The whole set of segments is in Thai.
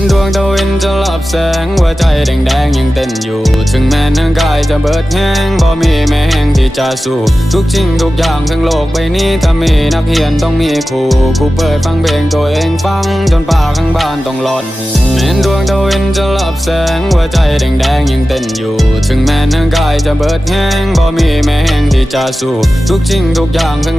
นดวงตะเวนจะลับแสงหัวใจแดงๆยังเต้นอยู่ ถึงแม้ทั้งกายจะเบิดแห้งบ่มีแม่แห้งที่จะสู้ ทุกสิ่งทุกอย่างทั้งโลกใบนี้ถ้ามีนักเรียนต้องมีครูกูเปิดฟังเพลงตัวเองฟัง จนป่าข้างบ้านต้องหลอนหูแม้นดวงตะเวนจะลับแสงหัวใจแดงๆยังเต้นอยู่ ถึงแม้ทั้งกายจะเบิดแห้งบ่มีแม่แห้งที่จะสู้ ทุกสิ่งทุกอย่างทั้ง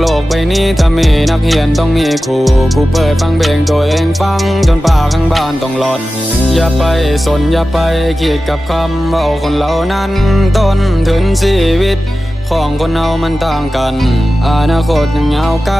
โลกใบนี้ถ้ามีนักเรียนต้องมีครูกูเปิดฟังเพลงตัวเองฟังจนป่าานต้องหลอนอย่าไปสนอย่าไปคิดกับคำเบาคนเหล่านั้นต้นทุนชีวิตของคนเรามันต่างกัน อนาคตยังยาวไกล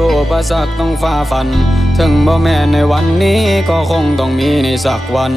อุปสรรคต้องฝ่าฟัน ถึงบ่แม่ในวันนี้ก็คงต้องมีในสักวัน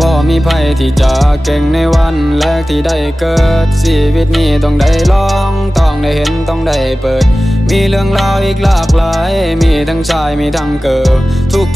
บ่มีภัยที่จะเก่งในวันแรกที่ได้เกิด ชีวิตนี้ต้องได้ลอง ต้องได้เห็นต้องได้เปิด มีเรื่องราวอีกหลากหลาย มีทั้งชายมีทั้งเกิด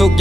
ทุกๆอย่าง